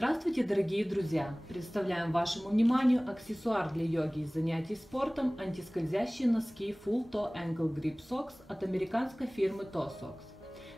Здравствуйте, дорогие друзья! Представляем вашему вниманию аксессуар для йоги и занятий спортом антискользящие носки Full Toe Ankle Grip Socks от американской фирмы Toe Socks.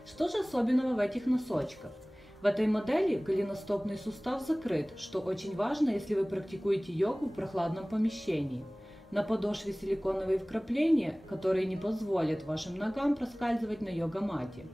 Что же особенного в этих носочках? В этой модели голеностопный сустав закрыт, что очень важно, если вы практикуете йогу в прохладном помещении. На подошве силиконовые вкрапления, которые не позволят вашим ногам проскальзывать на йога-мате.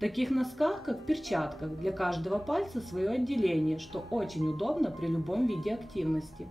Таких носках, как перчатках, для каждого пальца свое отделение, что очень удобно при любом виде активности.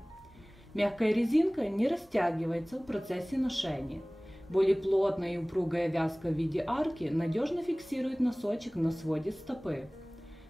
Мягкая резинка не растягивается в процессе ношения. Более плотная и упругая вязка в виде арки надежно фиксирует носочек на своде стопы.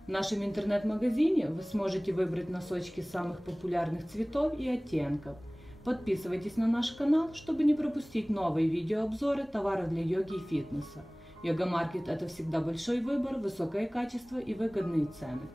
В нашем интернет-магазине вы сможете выбрать носочки самых популярных цветов и оттенков. Подписывайтесь на наш канал, чтобы не пропустить новые видеообзоры товаров для йоги и фитнеса. Йога Маркет – это всегда большой выбор, высокое качество и выгодные цены.